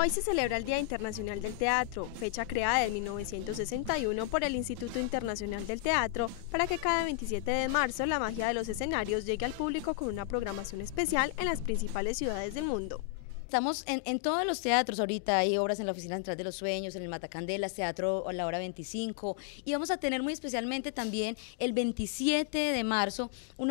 Hoy se celebra el Día Internacional del Teatro, fecha creada en 1961 por el Instituto Internacional del Teatro, para que cada 27 de marzo la magia de los escenarios llegue al público con una programación especial en las principales ciudades del mundo. Estamos en, todos los teatros ahorita, hay obras en la Oficina Central de los Sueños, en el Matacandelas, Teatro a la Hora 25, y vamos a tener muy especialmente también el 27 de marzo un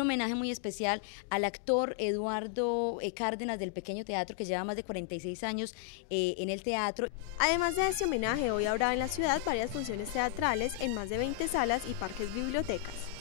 homenaje muy especial al actor Eduardo eh, Cárdenas del Pequeño Teatro, que lleva más de 46 años eh, en el teatro. Además de este homenaje, hoy habrá en la ciudad varias funciones teatrales en más de 20 salas y parques bibliotecas.